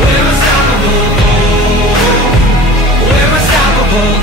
we're unstoppable. We're unstoppable.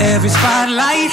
Every spotlight,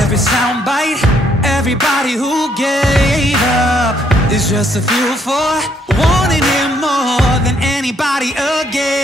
every soundbite, everybody who gave up is just a fuel for wanting him more than anybody again.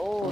Oh,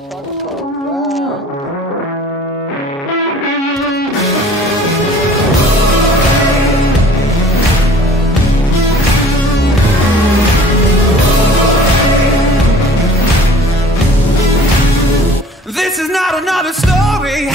this is not another story.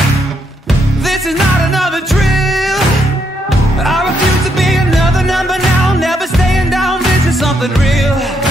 This is not another drill. I refuse to be another number now. Never staying down. This is something real.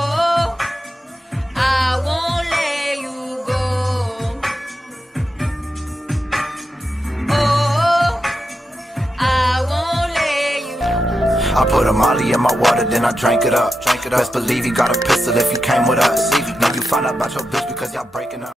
I put a molly in my water, then I drank it up. Drank it up. Best believe you got a pistol if you came with us. Now you find out about your bitch because y'all breaking up.